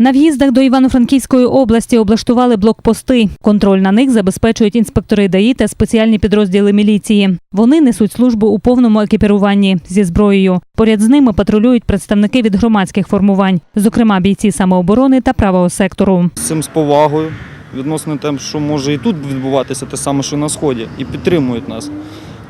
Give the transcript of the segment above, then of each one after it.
На в'їздах до Івано-Франківської області облаштували блокпости. Контроль на них забезпечують інспектори ДАІ та спеціальні підрозділи міліції. Вони несуть службу у повному екіпіруванні зі зброєю. Поряд з ними патрулюють представники від громадських формувань, зокрема бійці самооборони та правого сектору. з цим з повагою відносно тим, що може і тут відбуватися те саме, що на сході, і підтримують нас.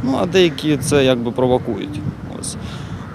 Ну а деякі це якби провокують. Ось.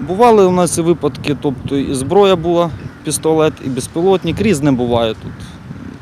Бували у нас і випадки, тобто і зброя була, пістолет, і безпілотник, різне буває тут.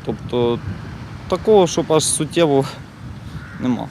Тобто такого, щоб аж суттєво нема.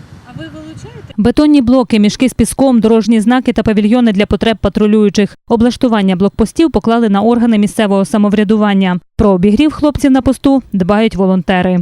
Бетонні блоки, мішки з піском, дорожні знаки та павільйони для потреб патрулюючих. Облаштування блокпостів поклали на органи місцевого самоврядування. Про обігрів хлопців на посту дбають волонтери.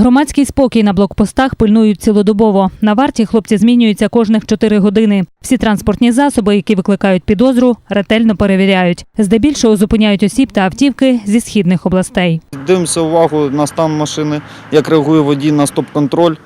Громадський спокій на блокпостах пильнують цілодобово. На варті хлопці змінюються кожних 4 години. Всі транспортні засоби, які викликають підозру, ретельно перевіряють. Здебільшого зупиняють осіб та автівки зі східних областей. Дивимося увагу на стан машини, як реагує водій на стоп-контроль.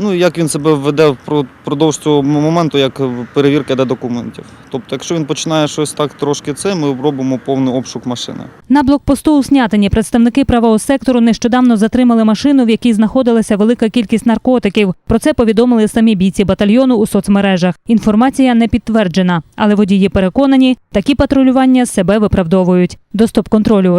Ну як він себе веде впро- впродовж цього моменту, як перевірка йде документів. Тобто, якщо він починає щось так трошки це, ми робимо повний обшук машини. На блокпосту у Снятині представники правого сектору нещодавно затримали машину, в якій знаходилася велика кількість наркотиків. Про це повідомили самі бійці батальйону у соцмережах. Інформація не підтверджена, але водії переконані, такі патрулювання себе виправдовують. До стоп-контролю у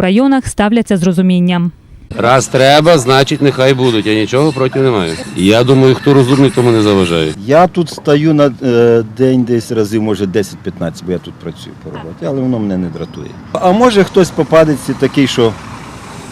районах ставляться з розумінням. Раз треба, значить нехай будуть. Я нічого проти не маю. Я думаю, хто розумний, тому не заважає. Я тут стою на е, день десь разів, може 10-15, бо я тут працюю по роботі, але воно мене не дратує. А може хтось попадеться такий, що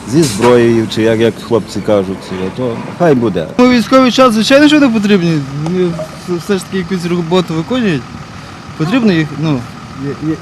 зі зброєю, чи як, як хлопці кажуть, то хай буде. У військовий час, звичайно, що не потрібні. Вони все ж таки якусь роботу виконують. Потрібно їх, ну,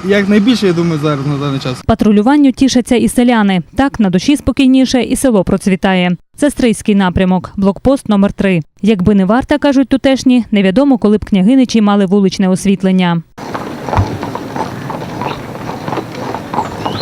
як найбільше, я думаю, зараз на даний час. Патрулюванню тішаться і селяни. Так на душі спокійніше, і село процвітає. Це стрийський напрямок, блокпост номер 3 Якби не варта, кажуть тутешні, невідомо, коли б княгиничі мали вуличне освітлення.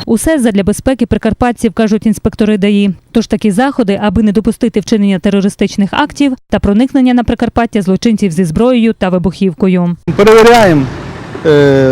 Усе задля безпеки прикарпатців, кажуть інспектори ДАІ. Тож такі заходи, аби не допустити вчинення терористичних актів та проникнення на Прикарпаття злочинців зі зброєю та вибухівкою. Перевіряємо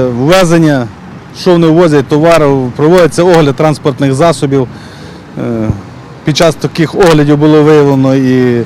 ввезення, що вони ввозять товарів, проводиться огляд транспортних засобів. Е, під час таких оглядів було виявлено і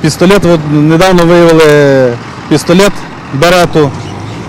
пістолет. От недавно виявили пістолет Берету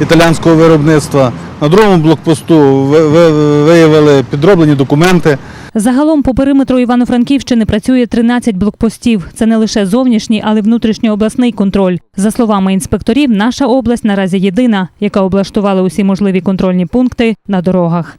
італійського виробництва. На другому блокпосту ви- ви- виявили підроблені документи. Загалом по периметру Івано-Франківщини працює 13 блокпостів. Це не лише зовнішній, але й внутрішньообласний контроль. За словами інспекторів, наша область наразі єдина, яка облаштувала усі можливі контрольні пункти на дорогах.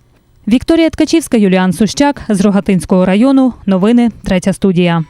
Вікторія Ткачівська, Юліан Сущак з Рогатинського району. Новини третя студія.